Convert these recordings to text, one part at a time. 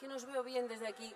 que no os veo bien desde aquí.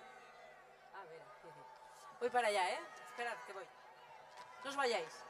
A ver, voy para allá, ¿eh? Esperad, que voy. No os vayáis.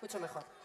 Mucho mejor.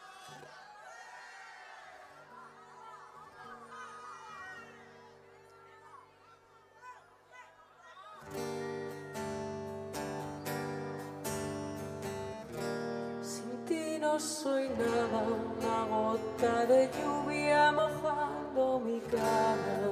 No soy nada, una gota de lluvia mojando mi cara.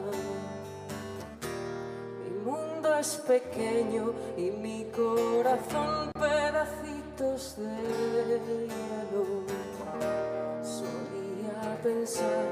Mi mundo es pequeño y mi corazón pedacitos de hielo. Solía pensar,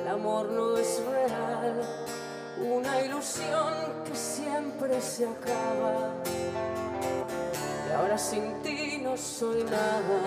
el amor no es real, una ilusión que siempre se acaba. Y ahora sin ti no soy nada.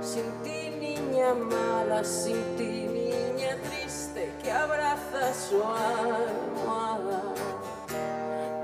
Sin ti niña mala, sin ti niña triste que abraza su almohada.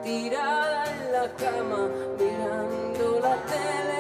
Tirada en la cama, mirando la tele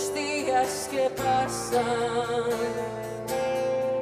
Los días que pasan,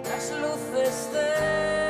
las luces del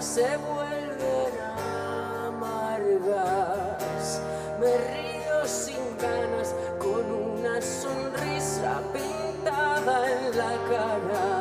se vuelven amargas. Me río sin ganas con una sonrisa pintada en la cara.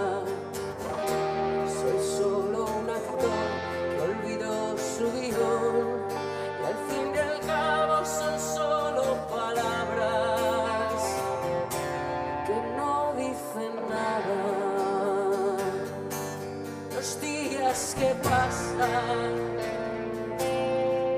Pasan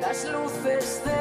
las luces del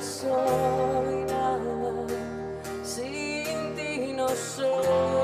soy nada, sin ti no soy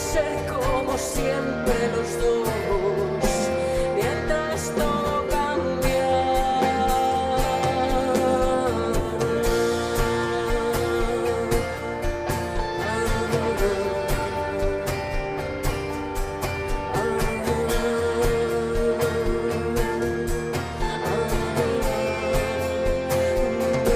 ser como siempre los dos.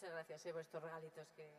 Muchas gracias eh, por estos regalitos que...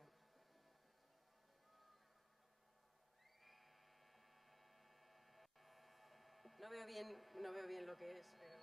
No veo bien, no veo bien lo que es, pero...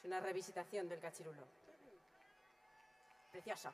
Es una revisitación del cachirulo. Preciosa.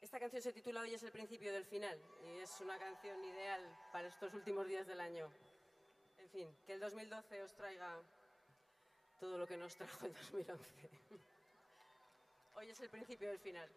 Esta canción se titula Hoy es el principio del final y es una canción ideal para estos últimos días del año. En fin, que el 2012 os traiga todo lo que nos trajo el 2011. Hoy es el principio del final.